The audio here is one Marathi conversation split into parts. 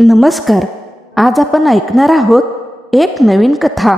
नमस्कार. आज आपण ऐकणार आहोत एक नवीन कथा.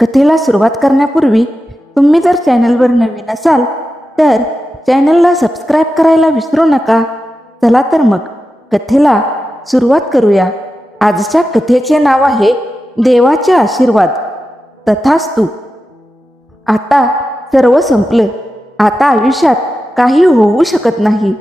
कथेला सुरुवात करण्यापूर्वी तुम्ही जर चॅनलवर नवीन असाल तर चॅनलला सबस्क्राईब करायला विसरू नका. चला तर मग कथेला सुरुवात करूया. आजच्या कथेचे नाव आहे देवाचे आशीर्वाद. तथास्तू आता सर्व संपलं. आता आयुष्यात काही होऊ शकत नाही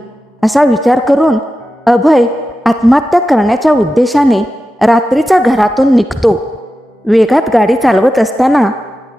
असा विचार करून अभय आत्महत्या करण्याच्या उद्देशाने रात्रीच्या घरातून निघतो. वेगात गाडी चालवत असताना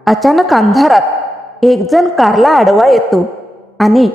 अचानक अंधारात एकजण कारला आडवा येतो आणि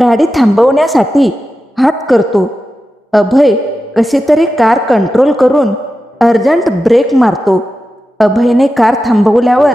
गाडी थांबवण्यासाठी हात करतो. अभय कशी तरी कार कंट्रोल करून अर्जंट ब्रेक मारतो. अभयने कार थांबवल्यावर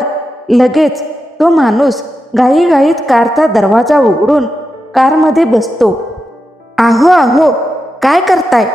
लगेच तो माणूस घाईघाईत कारचा दरवाजा उघडून कारमध्ये बसतो. आहो आहो काय करताय?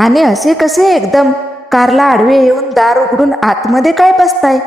आणि असे कसे एकदम कारला आडवे येऊन दार उघडून आतमध्ये काय बसताय?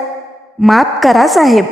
माफ करा साहेब.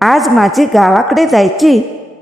आज माझी गावाकडे जायची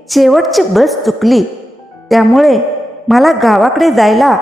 शेवटची बस चुकली. त्यामुळे मला गावाकडे जायला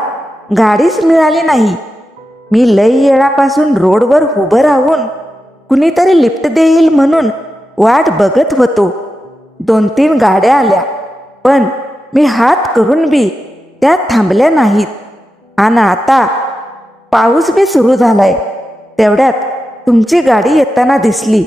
गाडीच मिळाली नाही. मी लई येळापासून रोडवर उभं राहून कुणीतरी लिफ्ट देईल म्हणून वाट बघत होतो. दोन तीन गाड्या आल्या पण मी हात करून बी त्या थांबल्या नाहीत. आणि आता पाऊस बी सुरू झालाय. तेवढ्यात तुमची गाडी येताना दिसली.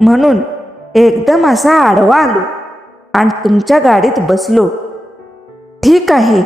म्हणून एकदम असा आडवा आलो आणि तुमच्या गाडीत बसलो. ठीक आहे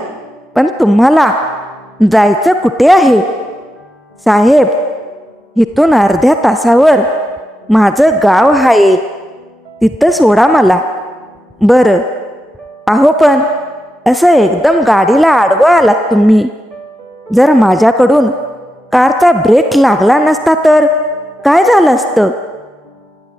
पण तुम्हाला जायचं कुठे आहे? साहेब इथून अर्ध्या तासावर माझं गाव आहे. तिथं सोडा मला. बरं. अहो पण असं एकदम गाडीला आडवं आलात तुम्ही. जर माझ्याकडून कारचा ब्रेक लागला नसता तर काय झालं असतं?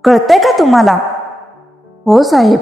कळतंय का तुम्हाला? हो साहेब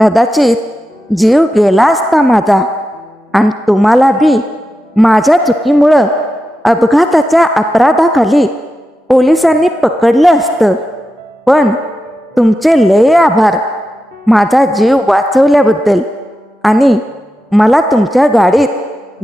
कदाचित जीव गेला असता माझा आणि तुम्हाला बी माझ्या चुकीमुळं अपघाताच्या अपराधाखाली पोलिसांनी पकडलं असतं. पण तुमचे लय आभार. माझा जीव वाचवल्याबद्दल आणि मला तुमच्या गाडीत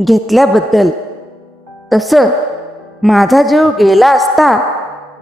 घेतल्याबद्दल. तसं माझा जीव गेला असता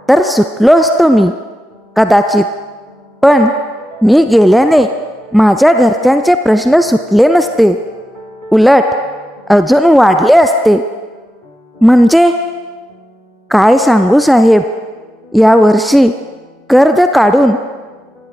तर सुटलो असतो मी कदाचित. पण मी गेल्याने माझ्या घरच्यांचे प्रश्न सुटले नसते. उलट अजून वाढले असते. म्हणजे? काय सांगू साहेब? या वर्षी कर्ज काढून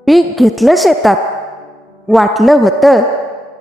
पीक घेतलं शेतात. वाटलं होतं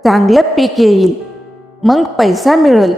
चांगलं पीक येईल मग पैसा मिळेल.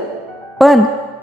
पण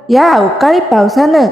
या अवकाळी पावसानं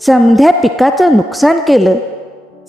समध्या पिकाचं नुकसान केलं.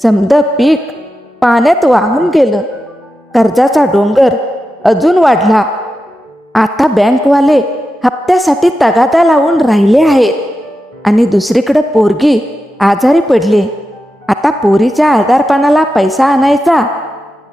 समद पीक पाण्यात वाहून गेलं. कर्जाचा डोंगर अजून वाढला. आता बँकवाले हप्त्यासाठी तगादा लावून राहिले आहेत. आणि दुसरीकडे पोरगी आजारी पडले. आता पोरीच्या आजारपणाला पैसा आणायचा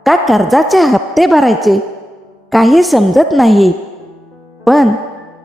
का कर्जाचे हप्ते भरायचे? काही समजत नाही. पण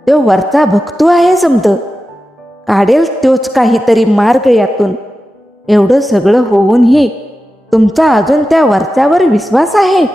तो वरचा भक्तू आहे समजं काढेल तोच काहीतरी मार्ग यातून. एवढं सगळं होऊनही तुमचा अजून त्या वरच्यावर विश्वास आहे?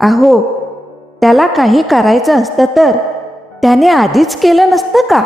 अहो त्याला काही करायचं असतं तर त्याने आधीच केलं नसतं का?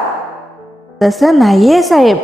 तसं नाहीये साहेब.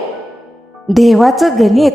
देवाचं गणित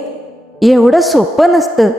एवढं सोपं नसतं.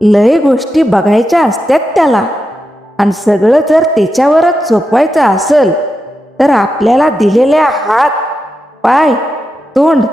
लय गोष्टी बघायच्या असत्यात त्याला. आणि सगळं जर त्याच्यावरच सोपवायचं असेल तर आपल्याला दिलेल्या हात पाय तोंड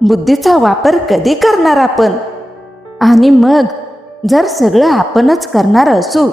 बुद्धीचा वापर कधी करणार आपण? आणि मग जर सगळं आपणच करणार असू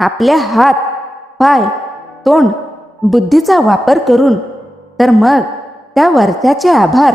आपल्या हात पाय तोंड बुद्धीचा वापर करून तर मग त्या वरच्याचे आभार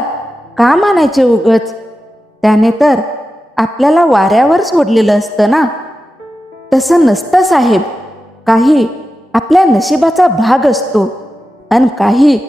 का मानायचे उगच? त्याने तर आपल्याला वाऱ्यावर सोडलेलं असतं ना? तसं नसतं साहेब. काही आपल्या नशिबाचा भाग असतो आणि काही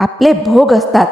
आपले भोग असतात.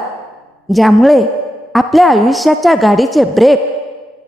ज्यामुळे आपल्या आयुष्याच्या गाडीचे ब्रेक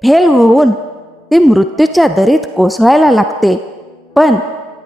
फेल होऊन ती मृत्यूच्या दरीत कोसळायला लागते. पण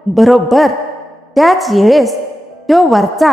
बरोबर त्याच वेळेस तो वरचा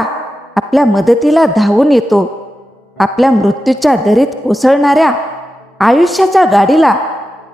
आपल्या मदतीला धावून येतो. आपल्या मृत्यूच्या दरीत कोसळणाऱ्या आयुष्याच्या गाडीला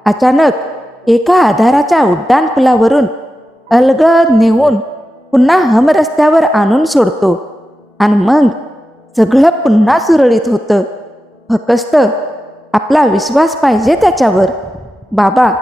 अचानक एका आधाराच्या उड्डाणपुलावरून अलगद नेऊन पुन्हा हम रस्त्यावर आणून सोडतो. आणि मग सगळं पुन्हा सुरळीत होतं. फकस्त आपला विश्वास पाहिजे त्याच्यावर. बाबा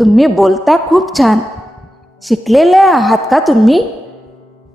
तुम्ही बोलता खूप छान. शिकलेले आहात का तुम्ही?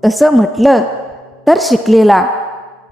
तसं म्हटलं तर शिकलेला.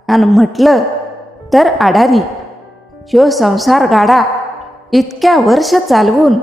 आणि म्हटलं तर अडाणी. ह्यो संसार गाडा इतक्या वर्ष चालवून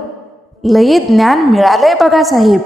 लई ज्ञान मिळालंय बघा साहेब.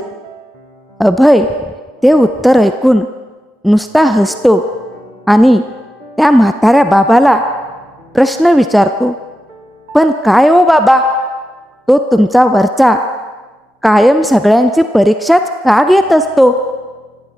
अभय ते उत्तर ऐकून नुसता हसतो आणि त्या म्हाताऱ्या बाबाला प्रश्न विचारतो पण काय हो बाबा? तो तुमचा वरचा कायम सगळ्यांची परीक्षाच का घेत असतो?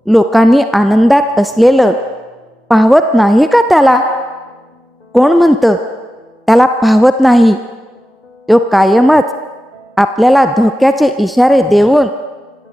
लोकांनी आनंदात असलेलं पाहवत नाही का त्याला? कोण म्हणतं त्याला पाहवत नाही. तो कायमच आपल्याला धोक्याचे इशारे देऊन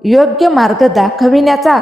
योग्य मार्ग दाखविण्याचा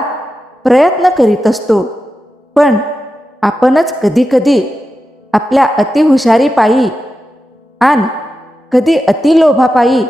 प्रयत्न करीत असतो. पण आपणच कधीकधी आपल्या अतिहुशारीपायी आणि कधी अतिलोभापायी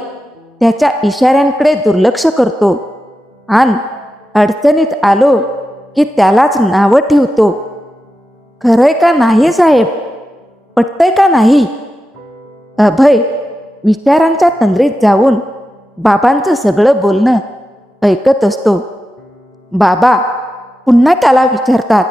त्याच्या इशाऱ्यांकडे दुर्लक्ष करतो आणि अडचणीत आलो की त्यालाच नावं ठेवतो. खरंय का नाही साहेब? पटतंय का नाही? अभय विचारांच्या तंद्रीत जाऊन बाबांचं सगळं बोलणं ऐकत असतो. बाबा पुन्हा त्याला विचारतात.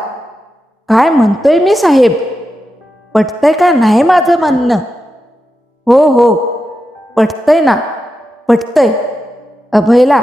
काय म्हणतोय मी साहेब? पटतंय का नाही माझं म्हणणं? हो हो. पटतंय ना. पटतंय. अभयला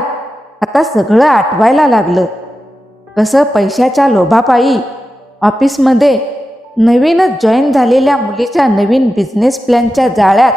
आता सगळं आठवायला लागलं. कसं पैशाच्या लोभापायी ऑफिसमध्ये नवीनच जॉईन झालेल्या मुलीच्या नवीन बिझनेस प्लॅनच्या जाळ्यात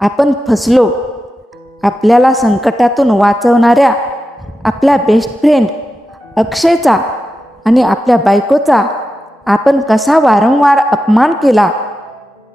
आपण फसलो. आपल्याला संकटातून वाचवणाऱ्या आपल्या बेस्ट फ्रेंड अक्षयचा आणि आपल्या बायकोचा आपण कसा वारंवार अपमान केला?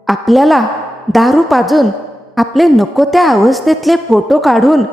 आपल्याला दारू पाजून आपले नको त्या अवस्थेतले फोटो काढून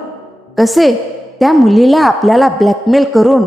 कसे त्या मुलीला आपल्याला ब्लॅकमेल करून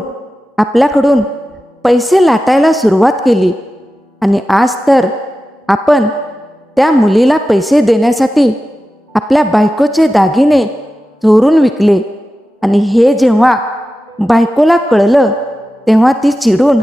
आपल्याकडून पैसे लाटायला सुरुवात केली. आणि आज तर आपण त्या मुलीला पैसे देण्यासाठी आपल्या बायकोचे दागिने चोरून विकले. आणि हे जेव्हा बायकोला कळलं तेव्हा ती चिडून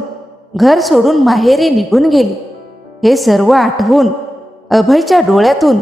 घर सोडून माहेरी निघून गेली. हे सर्व आठवून अभयच्या डोळ्यातून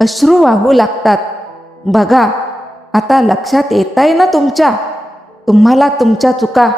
अश्रू वाहू लागतात. बघा आता लक्षात येत आहे ना तुमच्या? तुम्हाला तुमच्या चुका.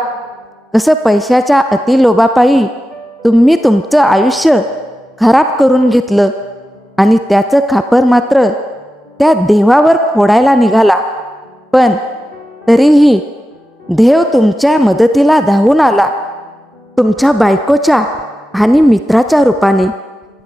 कसं पैशाच्या अतिलोभापायी तुम्ही तुमचं आयुष्य खराब करून घेतलं आणि त्याचं खापर मात्र त्या देवावर फोडायला निघाला. पण तरीही देव तुमच्या मदतीला धावून आला. तुमच्या बायकोच्या आणि मित्राच्या रूपाने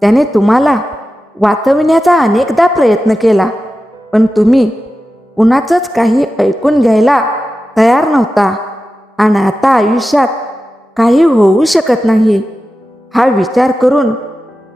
त्याने तुम्हाला वाचविण्याचा अनेकदा प्रयत्न केला पण तुम्ही कुणाचंच काही ऐकून घ्यायला तयार नव्हता आणि आता आयुष्यात काही होऊ शकत नाही. हा विचार करून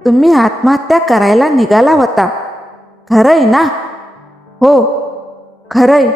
तुम्ही आत्महत्या करायला निघाला होता. खरंय ना? हो खरंय.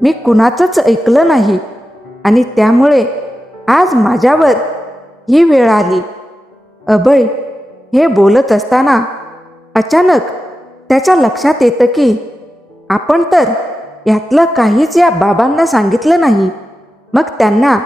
मी कुणाचंच ऐकलं नाही आणि त्यामुळे आज माझ्यावर ही वेळ आली. अभय हे बोलत असताना अचानक त्याच्या लक्षात येतं की आपण तर यातलं काहीच या बाबांना सांगितलं नाही. मग त्यांना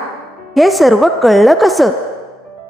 हे सर्व कळलं कसं?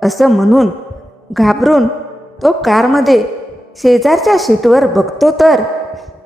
असं म्हणून घाबरून तो कारमध्ये शेजारच्या शीटवर बघतो तर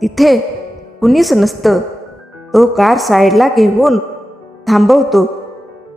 तिथे कुणीच नसतं. तो कार साईडला घेऊन थांबवतो.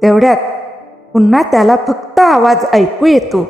तेवढ्यात पुन्हा त्याला फक्त आवाज ऐकू येतो.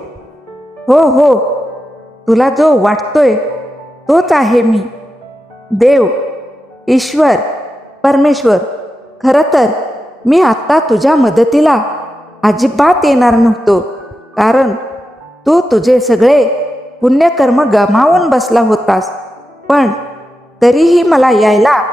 हो हो तुला जो वाटतोय तोच आहे मी. देव ईश्वर परमेश्वर खरं तर मी आत्ता तुझ्या मदतीला अजिबात येणार नव्हतो कारण तू तुझे सगळे पुण्यकर्म गमावून बसला होतास. पण तरीही मला यायला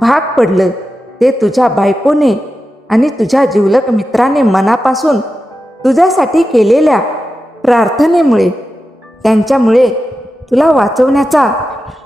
भाग पडलं. ते तुझ्या बायकोने आणि तुझ्या जिवलक मित्राने मनापासून तुझ्यासाठी केलेल्या प्रार्थनेमुळे त्यांच्यामुळे तुला वाचवण्याचा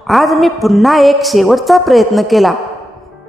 आज मी पुन्हा एक शेवटचा प्रयत्न केला.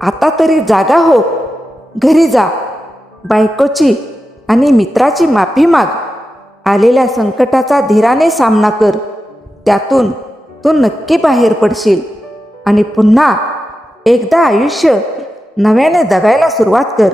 आता तरी जागा हो. घरी जा. बायकोची आणि मित्राची माफी माग. आलेल्या संकटाचा धीराने सामना कर. त्यातून तू नक्की बाहेर पडशील. आणि पुन्हा एकदा आयुष्य नव्याने जगायला सुरुवात कर.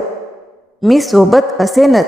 मी सोबत असेनच.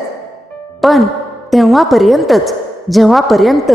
पण तेव्हापर्यंतच जेव्हापर्यंत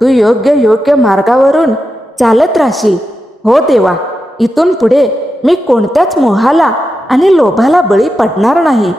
तू योग्य योग्य मार्गावरून चालत राहशील हो देवा इथून पुढे मी कोणत्याच मोहाला आणि लोभाला बळी पडणार नाही.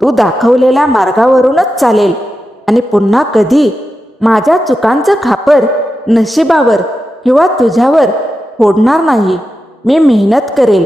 तू दाखवलेल्या मार्गावरूनच चालेल आणि पुन्हा कधी माझ्या चुकांचं खापर नशिबावर किंवा तुझ्यावर फोडणार नाही. मी मेहनत करेल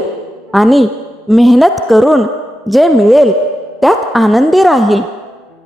आणि मेहनत करून जे मिळेल त्यात आनंदी राहील.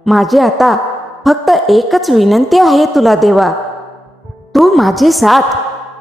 माझी आता फक्त एकच विनंती आहे तुला देवा. तू माझी साथ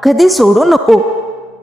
कधी सोडू नको.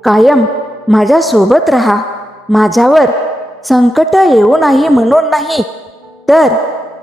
कायम माझ्या सोबत राहा. माझ्यावर संकट येऊ नाही म्हणून नाही तर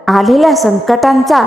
आलेल्या संकटांचा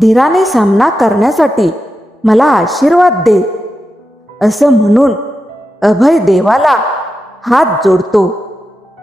धीराने सामना करण्यासाठी मला आशीर्वाद दे असं म्हणून अभय देवाला हात जोडतो.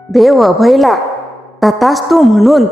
देव अभयला तथास्तू म्हणून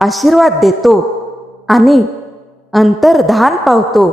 आशीर्वाद देतो आणि अंतर्धान पावतो.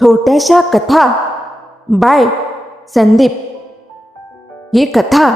छोट्याशा कथा बाय संदीप. ही कथा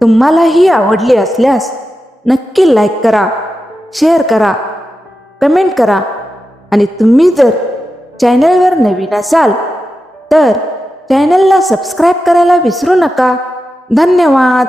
तुम्हालाही आवडली असल्यास नक्की लाईक करा शेअर करा कमेंट करा आणि तुम्ही जर चॅनलवर नवीन असाल तर चॅनलला सबस्क्राईब करायला विसरू नका. धन्यवाद!